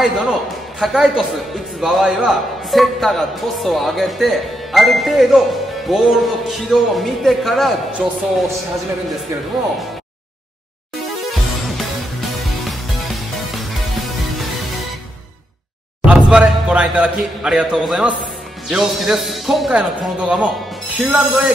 サイドの高いトス打つ場合はセッターがトスを上げてある程度ボールの軌道を見てから助走をし始めるんですけれども集まれご覧いただきありがとうございますりょうすけです今回のこの動画も Q&A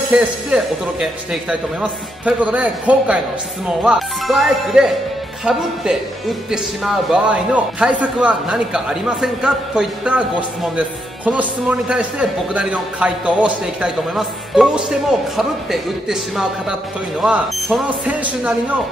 形式でお届けしていきたいと思いますということで今回の質問はスパイクでかぶって打ってしまう場合の対策は何かありませんかといったご質問です。この質問に対して僕なりの回答をしていきたいと思います。どうしてもかぶって打ってしまう方というのはその選手なりの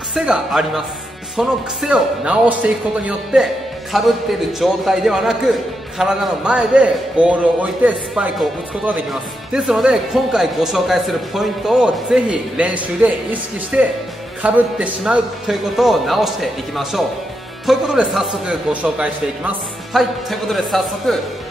癖があります。その癖を直していくことによってかぶっている状態ではなく体の前でボールを置いてスパイクを打つことができます。ですので今回ご紹介するポイントをぜひ練習で意識してかぶってしまうということを直していきましょう。ということで早速ご紹介していきます。はいということで早速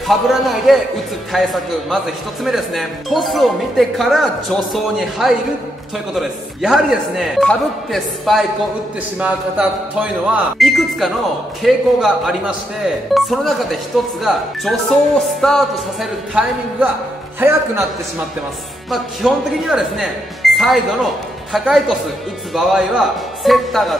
かぶらないで打つ対策まず1つ目ですね。トスを見てから助走に入るということです。やはりですねかぶってスパイクを打ってしまう方というのはいくつかの傾向がありましてその中で1つが助走をスタートさせるタイミングが速くなってしまってます。まあ基本的にはですねサイドの高いトス打つ場合はセッターが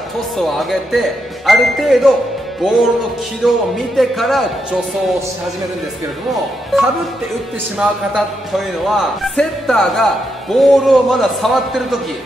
トスを上げてある程度ボールの軌道を見てから助走をし始めるんですけれどもかぶって打ってしまう方というのはセッターがボールをまだ触ってる時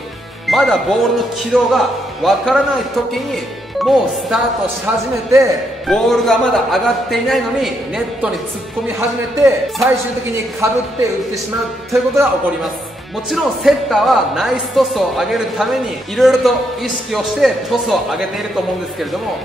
まだボールの軌道がわからない時にもうスタートし始めてボールがまだ上がっていないのにネットに突っ込み始めて最終的にかぶって打ってしまうということが起こります。もちろんセッターはナイストスを上げるためにいろいろと意識をしてトスを上げていると思うんですけれども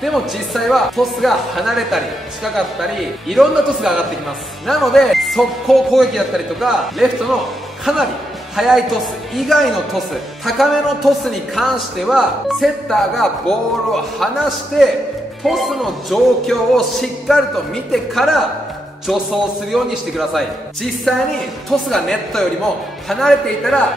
でも実際はトスが離れたり近かったりいろんなトスが上がってきます。なので速攻攻撃だったりとかレフトのかなり速いトス以外のトス高めのトスに関してはセッターがボールを離してトスの状況をしっかりと見てから助走するようにしてください。実際にトスがネットよりも離れていたら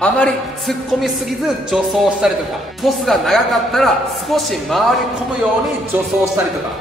あまり突っ込みすぎず助走したりとかトスが長かったら少し回り込むように助走したりとか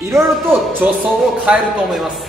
いろいろと助走を変えると思います。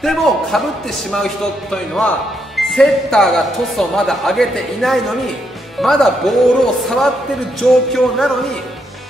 でもかぶってしまう人というのはセッターがトスをまだ上げていないのにまだボールを触ってる状況なのに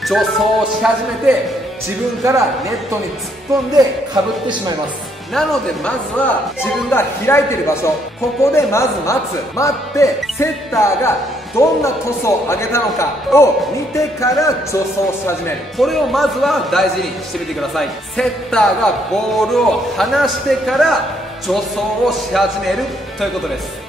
助走をし始めて自分からネットに突っ込んでかぶってしまいます。なのでまずは自分が開いてる場所。ここでまず待つ。待ってセッターがどんなトスを上げたのかを見てから助走し始める。これをまずは大事にしてみてください。セッターがボールを離してから助走をし始めるということです。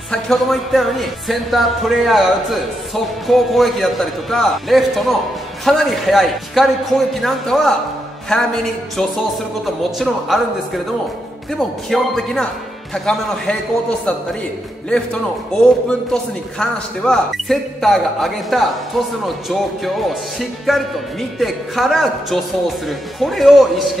先ほども言ったようにセンタープレイヤーが打つ速攻攻撃だったりとかレフトのかなり速い光攻撃なんかは早めに助走することももちろんあるんですけれどもでも基本的な高めの平行トスだったりレフトのオープントスに関してはセッターが上げたトスの状況をしっかりと見てから助走する。これを意識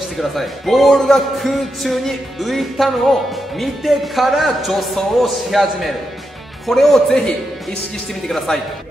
してください。ボールが空中に浮いたのを見てから助走をし始める。これをぜひ意識してみてください。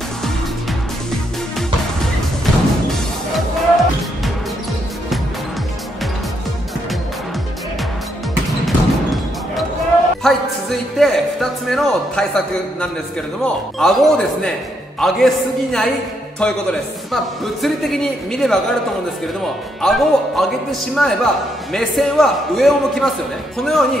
の対策なんですけれども顎をですね上げすぎないということです。まあ物理的に見れば分かると思うんですけれども顎を上げてしまえば目線は上を向きますよね。このように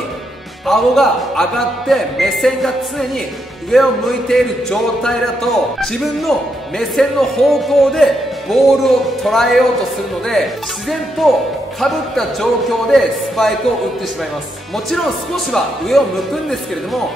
顎が上がって目線が常に上を向いている状態だと自分の目線の方向でボールを捉えようとするので自然とかぶった状況でスパイクを打ってしまいます。もちろん少しは上を向くんですけれども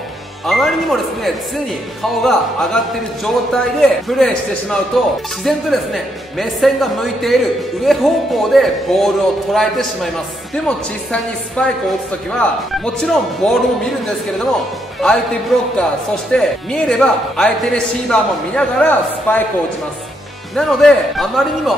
あまりにもですね常に顔が上がってる状態でプレーしてしまうと自然とですね目線が向いている上方向でボールを捉えてしまいます。でも実際にスパイクを打つ時はもちろんボールも見るんですけれども相手ブロッカーそして見えれば相手レシーバーも見ながらスパイクを打ちます。なのであまりにも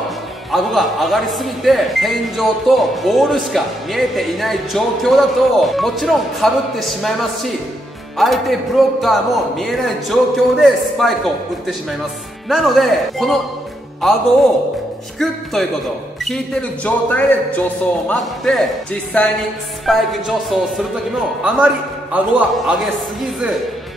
顎が上がりすぎて天井とボールしか見えていない状況だともちろんかぶってしまいますし相手ブロッカーも見えない状況でスパイクを打ってしまいます。なのでこの顎を引くということ引いてる状態で助走を待って実際にスパイク助走をする時もあまり顎は上げすぎず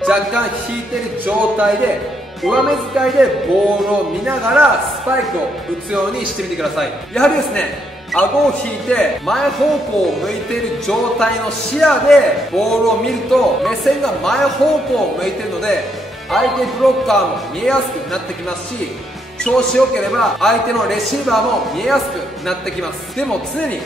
若干引いてる状態で上目遣いでボールを見ながらスパイクを打つようにしてみてください。やはりですね顎を引いて前方向を向いている状態の視野でボールを見ると目線が前方向を向いているので相手ブロッカーも見えやすくなってきますし調子良ければ相手のレシーバーも見えやすくなってきます。でも常に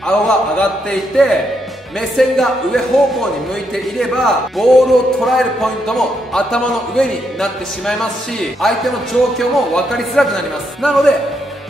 顎が上がっていて目線が上方向に向いていればボールを捉えるポイントも頭の上になってしまいますし相手の状況も分かりづらくなります。なので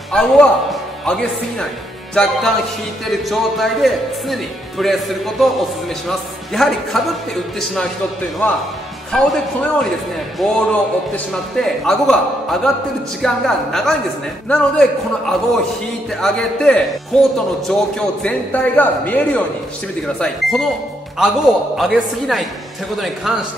顎は上げすぎない。若干引いてる状態で常にプレーすることをお勧めします。やはりかぶって打ってしまう人っていうのは顔でこのようにですねボールを追ってしまって顎が上がってる時間が長いんですね。なのでこの顎を引いてあげてコートの状況全体が見えるようにしてみてください。この顎を上げすぎないということに関し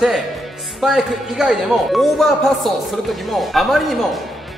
てスパイク以外でもオーバーパスをする時もあまりにも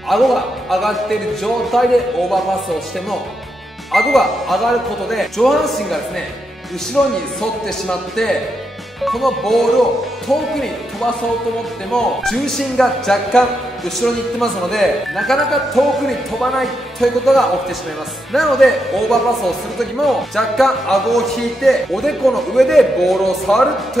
顎が上がっている状態でオーバーパスをしても顎が上がることで上半身がですね後ろに反ってしまってこのボールを遠くに飛ばそうと思っても重心が若干後ろに行ってますのでなかなか遠くに飛ばないということが起きてしまいます。なのでオーバーパスをする時も若干顎を引いておでこの上でボールを触ると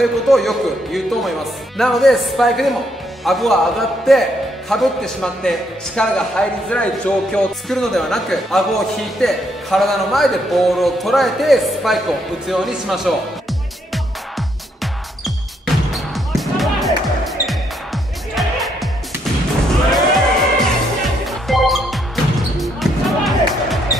いうことをよく言うと思います。なのでスパイクでも顎が上がってかぶってしまって力が入りづらい状況を作るのではなく顎を引いて体の前でボールを捉えてスパイクを打つようにしましょう。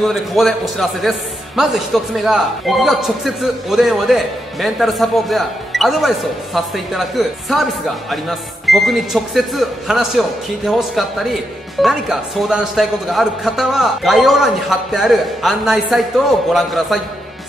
いうことでここでお知らせです。まず1つ目が僕が直接お電話でメンタルサポートやアドバイスをさせていただくサービスがあります。僕に直接話を聞いてほしかったり何か相談したいことがある方は概要欄に貼ってある案内サイトをご覧ください。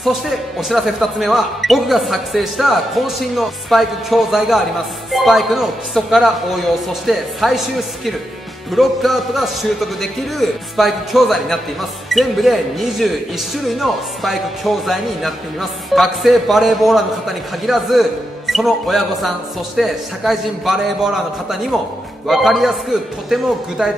そしてお知らせ2つ目は僕が作成した渾身のスパイク教材があります。スパイクの基礎から応用そして最終スキル。ブロックアウトが習得できるスパイク教材になっています。全部で21種類のスパイク教材になっています。学生バレーボーラーの方に限らずその親御さんそして社会人バレーボーラーの方にも分かりやすくとても具体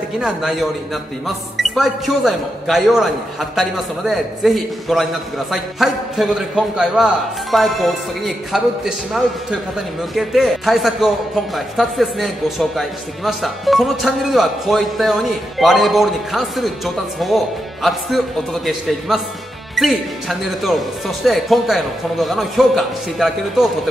的な内容になっています。スパイク教材も概要欄に貼ってありますのでぜひご覧になってください。はい。ということで今回はスパイクを打つ時にかぶってしまうという方に向けて対策を今回2つですねご紹介してきました。このチャンネルではこういったようにバレーボールに関する上達法を熱くお届けしていきます。ぜひチャンネル登録そして今回のこの動画の評価していただけるととて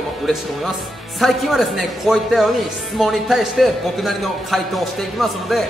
も嬉しく思います。最近はですねこういったように質問に対して僕なりの回答をしていきますので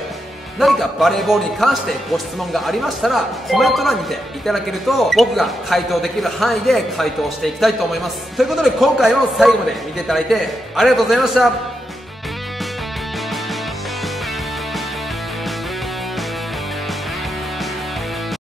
何かバレーボールに関してご質問がありましたらコメント欄にていただけると僕が回答できる範囲で回答していきたいと思います。ということで今回も最後まで見ていただいてありがとうございました。